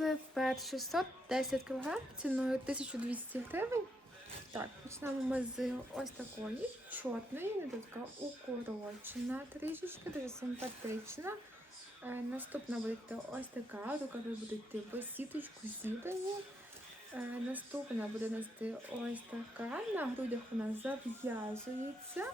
замовили перший сорт 10 кг ціною 1200 гривень. Так, почнемо ми з ось такої чорної, не така укорочена трішечки, дуже симпатична. Е, наступна буде ось така, рукави будуть йти сіточку зібрані. Е, наступна буде нести ось така, на грудях вона зав'язується.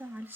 Далі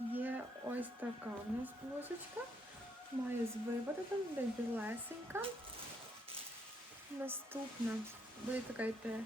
є ось така у нас блузочка. Має з виворотом, де білесенька. Наступна буде така йти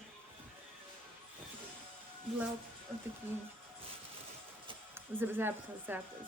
отакий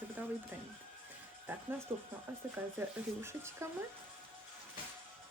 зебровий принт. Так, наступна ось така з рюшечками.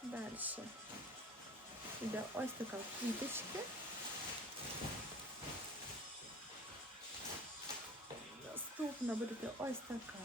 Далі йде ось така квіточки. Наступна буде ось така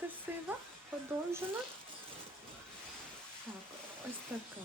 красива, подовжена. Так, ось така.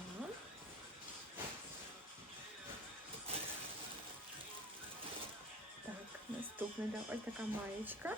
Так, наступна йде ось така маєчка.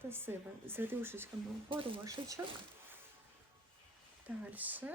Красива, з рюшечками горошечок. Далі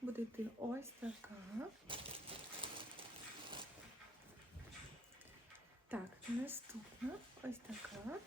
буде йти ось така. Так, наступна ось така.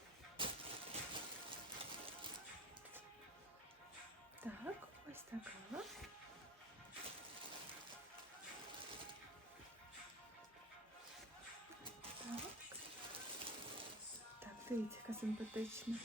Дивіться, симпатична.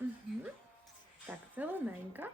Угу. Так, зелененька.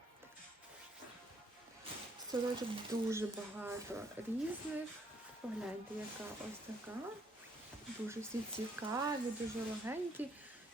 Сорочок дуже багато різних. Погляньте, яка ось така. Дуже всі цікаві, дуже легенькі.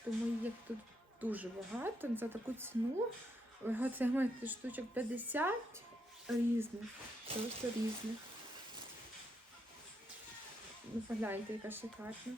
Тому їх тут дуже багато. За таку ціну отримаєте штучок 50 різних. Просто різних. Ну, погляньте, яка шикарна.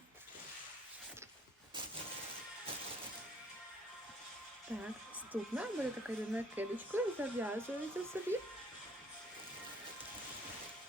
Так, наступна буде така накидочка, зав'язується собі.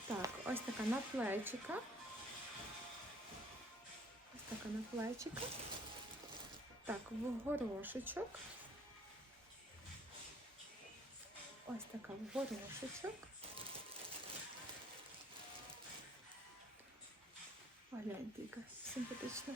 Так, ось така на плечика. Ось така на плечика. Так, в горошечок. Ось така в горошечок. Гляньте, яка симпатична.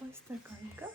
Ось таканька.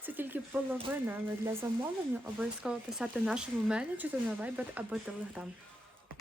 Це тільки половина, але для замовлення обов'язково писати нашому менеджеру на Viber або Telegram.